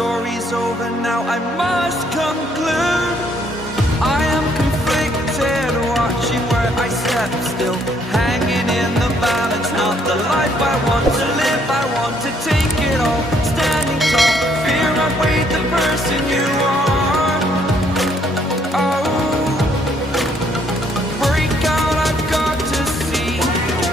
story's over now, I must conclude.